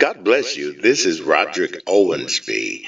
God bless you. This is Rodrick Owensby.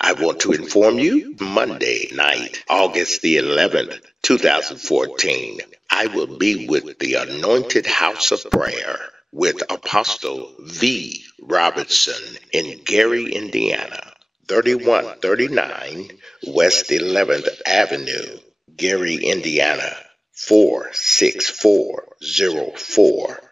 I want to inform you Monday night, August the 11th, 2014, I will be with the Anointed House of Prayer with Apostle V. Robertson in Gary, Indiana, 3139 West 11th Avenue, Gary, Indiana, 46404.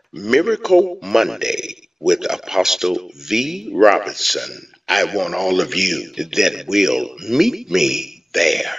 Miracle Monday with Apostle V. Robinson. I want all of you that will meet me there.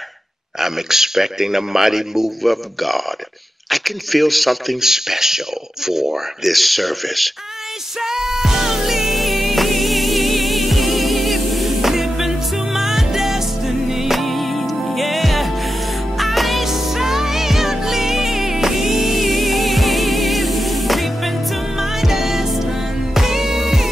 I'm expecting a mighty move of God. I can feel something special for this service.